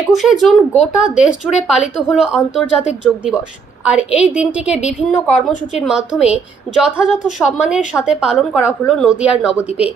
একুশে জুন গোটা দেশ জুড়ে পালিত হলো আন্তর্জাতিক যোগ দিবস। আর এই দিনটিকে বিভিন্ন কর্মসূচির মাধ্যমে যথাযথ সম্মানের সাথে পালন করা হলো নদিয়ার নবদ্বীপে।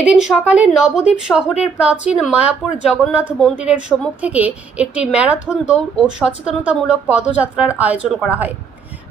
এদিন সকালে নবদ্বীপ শহরের প্রাচীন মায়াপুর জগন্নাথ মন্দিরের সম্মুখ থেকে একটি ম্যারাথন দৌড় ও সচেতনতামূলক পদযাত্রার আয়োজন করা হয়।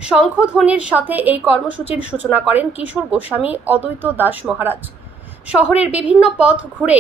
শঙ্খধ্বনির সাথে এই কর্মসূচির সূচনা করেন কিশোর গোস্বামী, অদ্বৈত দাস মহারাজ। শহরের বিভিন্ন পথ ঘুরে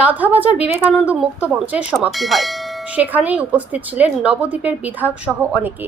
রাধাবাজার বিবেকানন্দ মুক্ত মঞ্চের সমাপ্তি হয়। সেখানেই উপস্থিত ছিলেন নবদ্বীপের বিধায়ক সহ অনেকে।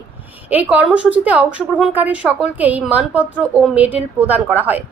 এই কর্মসূচিতে অংশগ্রহণকারী সকলকেই মানপত্র ও মেডেল প্রদান করা হয়।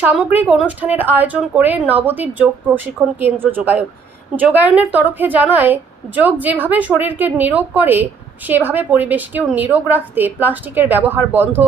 সামগ্রিক অনুষ্ঠানের আয়োজন করে নবদ্বীপ যোগ প্রশিক্ষণ কেন্দ্র যোগায়ন। যোগায়নের তরফে জানায়, যোগ যেভাবে শরীরকে নিরোগ করে, সেভাবে পরিবেশকেও নিরোগ রাখতে প্লাস্টিকের ব্যবহার বন্ধ,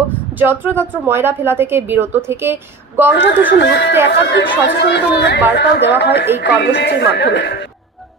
যত্রতত্র ময়লা ফেলা থেকে বিরত থেকে গঙ্গা দূষণ রুখতে একাধিক সচেতনতামূলক বার্তাও দেওয়া হয় এই কর্মসূচির মাধ্যমে।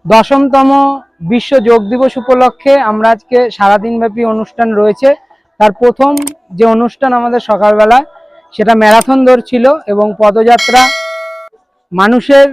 দশমতম বিশ্ব যোগ দিবস উপলক্ষে আমরা আজকে সারাদিনব্যাপী অনুষ্ঠান রয়েছে। তার প্রথম যে অনুষ্ঠান আমাদের সকালবেলা সেটা ম্যারাথন দৌড় ছিল এবং পদযাত্রা মানুষের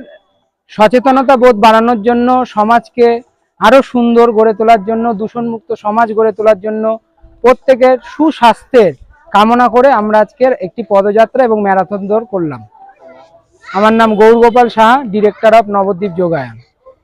সচেতনতা বোধ বাড়ানোর জন্য, সমাজকে আরও সুন্দর গড়ে তোলার জন্য, দূষণমুক্ত সমাজ গড়ে তোলার জন্য প্রত্যেকের সুস্বাস্থ্যের কামনা করে আমরা আজকের একটি পদযাত্রা এবং ম্যারাথন দৌড় করলাম। আমার নাম গৌরগোপাল সাহা, ডিরেক্টর অফ নবদ্বীপ যোগায়ন।